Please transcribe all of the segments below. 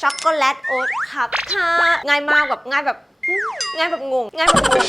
ช็อกโกแลตโอ๊ตคัพค่ะ ง่ายมากแบบง่ายแบบง่ายแบบงงง่ายแบบงง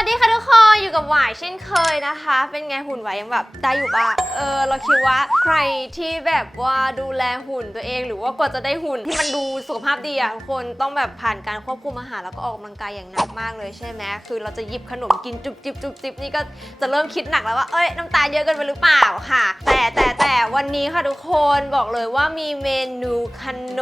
วัสดีค่ะทุกคน อยู่กับหวายเช่นเคยนะคะ เป็นไงหุ่นไหวยังแบบได้อยู่ปะเออเราคิดว่าใครที่แบบว่าดูแลหุ่นตัวเอง หรือว่ากว่าจะได้หุ่นที่มันดูสุขภาพดีอะทุกคนต้องแบบผ่านการควบคุมอาหารแล้วก็ออกกำลังกายอย่างหนักมากเลยใช่ไหมคือเราจะหยิบขนมกินจุบจิบจุบจิบนี่ก็จะเริ่มคิดหนักแล้วว่าเอ้ยน้ำตาเยอะเกินไปหรือเปล่าค่ะ แต่แต่แต่วันนี้ค่ะทุกคนบอกเลยว่ามีเมนูขน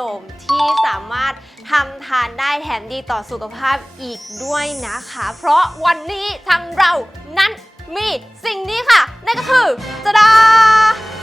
มที่สามารถทำทานได้แถมดีต่อสุขภาพอีกด้วยนะคะ เพราะวันนี้ทางเรานั้นมีสิ่งนี้ค่ะ นั่นก็คือจะดา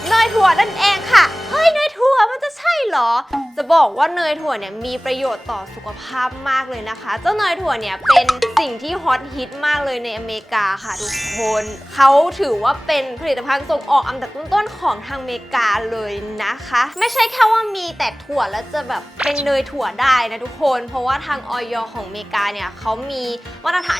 เนยถั่วนั่นเองค่ะ เฮ้ยเนยถั่วมันจะใช่เหรอจะบอกว่าเนยถั่วเนี่ยมีประโยชน์ต่อสุขภาพมากเลยนะคะ เจ้าเนยถั่วเนี่ยเป็นสิ่งที่ฮอตฮิตมากเลยในอเมริกาค่ะทุกคนเขาถือว่าเป็นผลิตภัณฑ์ส่งออกอันดับต้นๆของทางอเมริกาเลยนะคะ ไม่ใช่แค่ว่ามีแต่ถั่วแล้วจะแบบเป็นเนยถั่วได้นะทุกคน เพราะว่าทางออยของอเมริกาเนี่ยเขามีมาตรฐาน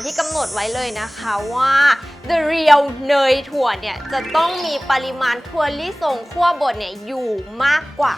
ที่กำหนดไว้เลยนะคะว่า the real เนยถั่วเนี่ยจะต้องมีปริมาณถั่วลิสงคั่วบดเนี่ยอยู่มากกว่า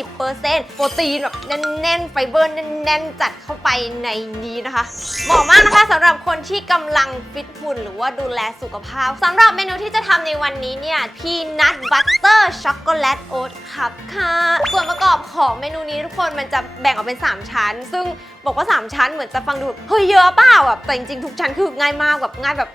90%โปรตีนแบบแน่นๆไฟเบอร์แน่นๆจัดเข้าไปในนี้นะคะเหมาะมากนะคะสำหรับคนที่กำลังฟิตหุ่นหรือว่าดูแลสุขภาพสำหรับเมนูที่จะทำในวันนี้เนี่ยพีนัทบัตเตอร์ช็อกโกแลตโอ๊ตครับค่ะ ส่วนประกอบของเมนูนี้ทุกคนมันจะแบ่งออกเป็น 3 ชั้น ซึ่งบอกว่า 3 ชั้นเหมือนจะฟังดูเฮ้ยเยอะเปล่าแบบแต่จริงๆทุกชั้นคือง่ายมากแบบง่ายแบบ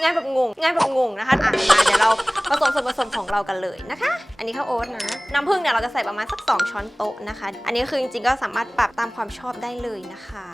ง่ายแบบงง ง่ายแบบงงนะคะอะมาเดี๋ยวเราผสมส่วนผสมของเรากันเลยนะคะ อันนี้ข้าวโอ๊ตนะ น้ำผึ้งเนี่ยเราจะใส่ประมาณสัก 2 ช้อนโต๊ะนะคะ อันนี้คือจริงๆก็สามารถปรับตามความชอบได้เลยนะคะ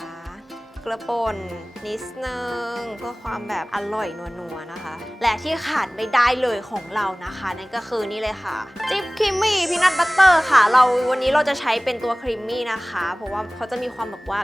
เกลือป่นนิดนึงเพื่อความแบบอร่อยนัวๆนะคะ และที่ขาดไม่ได้เลยของเรานะคะ นั่นก็คือนี่เลยค่ะ จิ๊บครีมมี่พีนัทบัตเตอร์ค่ะ เราวันนี้เราจะใช้เป็นตัวครีมมี่นะคะ เพราะว่าเขาจะมีความแบบว่า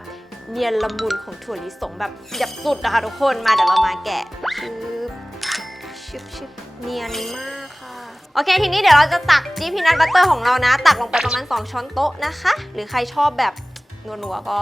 เนียนละมุนของถั่วลิสงแบบหยับสุดนะคะทุกคนมาเดี๋ยวเรามาแกะชืบชิบชิบเนียนมากค่ะ โอเค ทีนี้เดี๋ยวเราจะตักจีพีนัทบัตเตอร์ของเรานะ ตักลงไปประมาณ 2 ช้อนโต๊ะนะคะ หรือใครชอบแบบนัวๆก็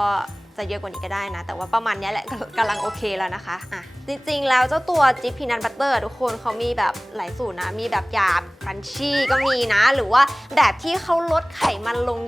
จะเยอะกว่านี้ก็ได้นะ แต่ว่าประมาณนี้แหละกำลังโอเคแล้วนะคะอะจริงๆ แล้วเจ้าตัวจิ๊บพีนัทบัตเตอร์ทุกคนเขามีแบบหลายสูตรนะ มีแบบหยาบครันชี่ก็มีนะ หรือว่าแบบที่เขาลดไขมันลง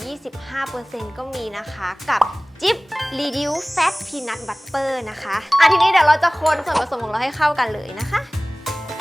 25%ก็มีนะคะกับจิ๊บ reduce fat peanut butter นะคะอะทีนี้เดี๋ยวเราจะคนส่วนผสมของเราให้เข้ากันเลยนะคะ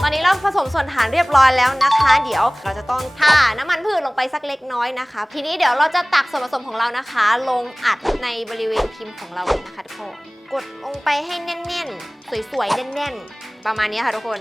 ตอนนี้เราผสมส่วนฐานเรียบร้อยแล้วนะคะ เดี๋ยวเราจะต้องท่าน้ำมันพืชลงไปสักเล็กน้อยนะคะ ทีนี้เดี๋ยวเราจะตักส่วนผสมของเรานะคะ ลงอัดในบริเวณพิมพ์ของเราเลยนะคะทุกคน กดลงไปให้แน่นๆ สวยๆแน่นๆ ประมาณนี้ค่ะทุกคน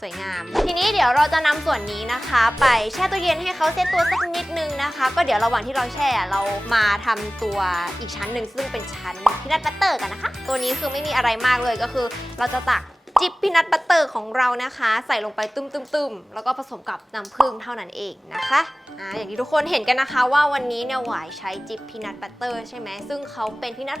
สวยงามทีนี้เดี๋ยวเราจะนำส่วนนี้นะคะ ไปแช่ตู้เย็นให้เขาเซตตัวสักนิดนึงนะคะ ก็เดี๋ยวระหว่างที่เราแช่เรามาทำตัวอีกชั้นหนึ่งซึ่งเป็นชั้นพีนัทบัตเตอร์กันนะคะ ตัวนี้คือไม่มีอะไรมากเลยก็คือ เราจะตัก จิบพีนัทบัตเตอร์ของเรานะคะ ใส่ลงไปตุ้มๆๆ แล้วก็ผสมกับน้ำผึ้งเท่านั้นเองนะคะอ่าอย่างที่ทุกคนเห็นกันนะคะว่าวันนี้เนี่ยหวายใช้จิบพีนัทบัตเตอร์ใช่ไหมซึ่งเขาเป็นพีนัท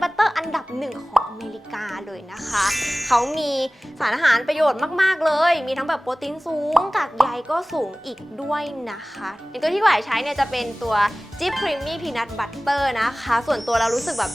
บัตเตอร์อันดับหนึ่งของอเมริกาเลยนะคะ เขามีสารอาหารประโยชน์มากๆเลย มีทั้งแบบโปรตีนสูงกากใยก็สูงอีกด้วยนะคะอย่างตัวที่หวายใช้เนี่ยจะเป็นตัวจิบครีมมี่พีนัทบัตเตอร์นะคะ ส่วนตัวเรารู้สึกแบบ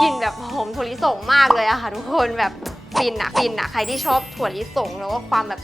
กลินแบบหอมถั่วลิสงมากเลยอะค่ะทุกคนแบบ ฟินอะฟินอะใครที่ชอบถั่วลิสงแล้วก็ความแบบ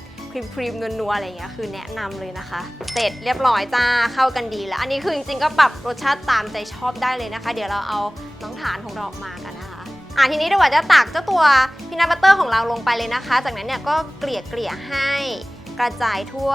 ครีมๆนัวๆอะไรเงี้ยคือแนะนำเลยนะคะ เสร็จเรียบร้อยจ้าเข้ากันดีแล้ว อันนี้คือจริงๆก็ปรับรสชาติตามใจชอบได้เลยนะคะ เดี๋ยวเราเอาน้องฐานของเราออกมากันนะคะอะทีนี้เดี๋ยวจะตักเจ้าตัวพีนัทบัตเตอร์ของเราลงไปเลยนะคะ จากนั้นเนี่ยก็เกลี่ยเกลี่ยๆให้กระจายทั่ว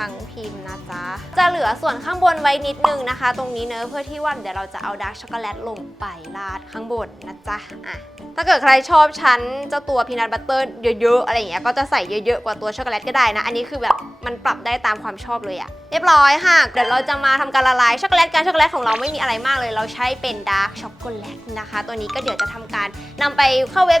ทั้งพิมพ์นะจ๊ะ จะเหลือส่วนข้างบนไว้นิดนึงนะคะ ตรงนี้เนอะเพื่อที่ว่าเดี๋ยวเราจะเอาดาร์กช็อกโกแลตลงไปราดข้างบนนะจ๊ะอะถ้าเกิดใครชอบชั้นเจ้าตัวพีนัทบัตเตอร์เยอะๆอะไรอย่างเงี้ยก็จะใส่เยอะๆกว่าตัวช็อกโกแลตก็ได้นะ อันนี้คือแบบมันปรับได้ตามความชอบเลยอะเรียบร้อยค่ะ เดี๋ยวเราจะมาทำการละลายช็อกโกแลตกันช็อกโกแลตของเราไม่มีอะไรมากเลย เราใช้เป็นดาร์กช็อกโกแลตนะคะ ตัวนี้ก็เดี๋ยวจะทำการนำไปเข้าเวฟ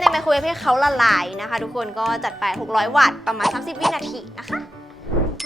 ในไมโครเวฟให้เขาละลายนะคะ ทุกคนก็จัดไป 600 วัตต์ประมาณ 30 วินาทีนะคะ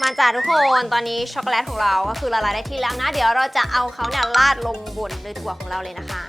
มาจ้าทุกคนตอนนี้ช็อกโกแลตของเราก็คือละลายได้ที่แล้วนะ เดี๋ยวเราจะเอาเขาเนี่ยราดลงบนเนยถั่วของเราเลยนะคะ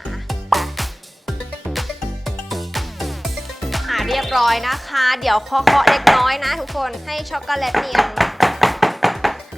ไปอ่าเรียบร้อยนะคะ เดี๋ยวเคาะๆเล็กน้อยนะทุกคนให้ช็อกโกแลตเนียน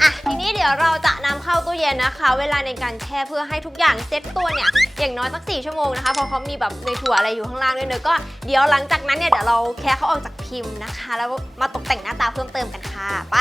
อะทีนี้เดี๋ยวเราจะนำเข้าตู้เย็นนะคะ เวลาในการแช่เพื่อให้ทุกอย่างเซ็ตตัวเนี่ยอย่างน้อยสัก4ชั่วโมงนะคะเพราะเขามีแบบในถั่วอะไรอยู่ข้างล่างด้วยเนอะก็เดี๋ยวหลังจากนั้นเนี่ยเดี๋ยวเราแค่เขาออกจากพิมพ์นะคะ แล้วมาตกแต่งหน้าตาเพิ่มเติมกันค่ะไป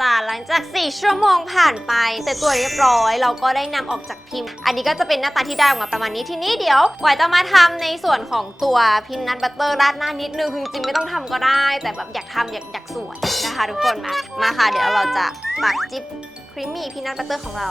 จ้าหลังจาก 4 ชั่วโมงผ่านไปเสร็จตัวเรียบร้อย เราก็ได้นำออกจากพิมพ์ อันนี้ก็จะเป็นหน้าตาที่ได้ออกมาประมาณนี้ทีนี้เดี๋ยวกว่าจะมาทำในส่วนของตัวพิมพ์นัทบัตเตอร์ราดหน้านิดนึงจริงๆไม่ต้องทำก็ได้ แต่แบบอยากทำอยากอยากสวยนะคะ ทุกคนมามาค่ะ เดี๋ยวเราจะตักจิบครีมมี่พิมพ์นัทบัตเตอร์ของเรา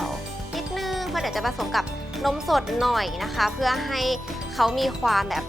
นิดนึงเพราะเดี๋ยวจะผสมกับนมสดหน่อยนะคะ เพื่อให้เขามีความแบบ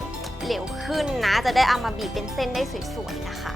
เหลวขึ้นนะ จะได้เอามาบีบเป็นเส้นได้สวยๆนะคะ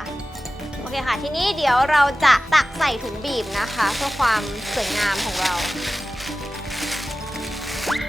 เคค่ะ ทีนี้เดี๋ยวเราจะตักใส่ถุงบีบนะคะ เพื่อความสวยงามของเรา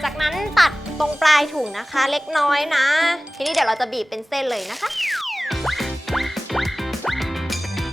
จากนั้นตัดตรงปลายถุงนะคะ เล็กน้อยนะ ทีนี้เดี๋ยวเราจะบีบเป็นเส้นเลยนะคะ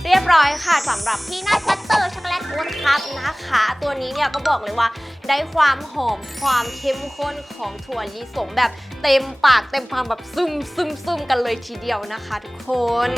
เรียบร้อยค่ะสำหรับพี่นัทบัตเตอร์ช็อกโกแลตวูดคัพนะคะ ตัวนี้เนี่ยก็บอกเลยว่าได้ความหอมความเข้มข้นของถั่วลิสงแบบเต็มปากเต็มความแบบซึมซึมซึมกันเลยทีเดียวนะคะทุกคน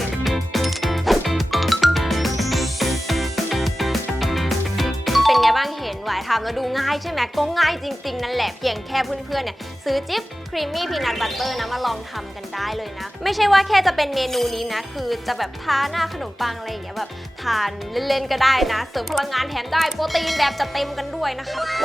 เป็นไงบ้างเห็นหวายทำแล้วดูง่ายใช่ไหมก็ง่ายจริง ๆ นั่นแหละเพียงแค่เพื่อนๆเนี่ยซื้อจิ๊บครีมมี่พีนัทบัตเตอร์นะมาลองทำกันได้เลยนะ ไม่ใช่ว่าแค่จะเป็นเมนูนี้นะ คือจะแบบทาหน้าขนมปังอะไรอย่างเงี้ยแบบทานเล่นๆก็ได้นะ เสริมพลังงานแถมได้โปรตีนแบบจะเต็มกันด้วยนะคะทุกค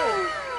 น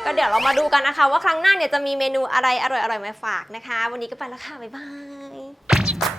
ก็เดี๋ยวเรามาดูกันนะคะ ว่าครั้งหน้าเนี่ยจะมีเมนูอะไรอร่อยๆมาฝากนะคะ วันนี้ก็ไปแล้วค่ะบ๊ายบาย